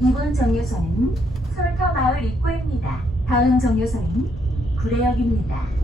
이번 정류소는 솔터마을 입구입니다. 다음 정류소는 구례역입니다.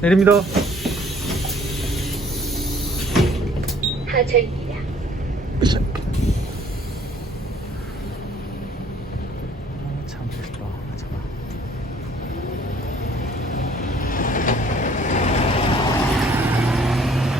내립니다. 하천입니다. 으쌰. 아, 참 멋있다. 잠깐.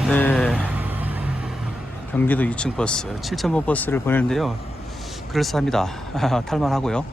네. 경기도 2층 버스 7,000번 버스를 보내는데요. 그럴싸합니다. 탈만하고요.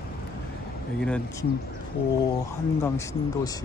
여기는 김포 한강 신도시.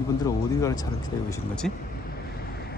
이분들은 어디 가는 차를 기다리고 계시는 거지?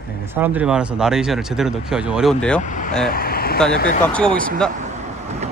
네, 사람들이 많아서 나레이션을 제대로 넣기가 좀 어려운데요. 네, 일단 꽉 찍어보겠습니다.